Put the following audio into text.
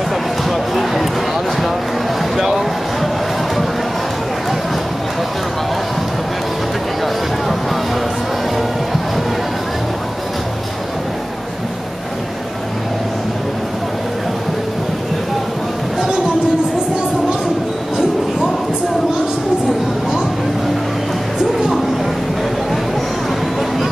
awesome.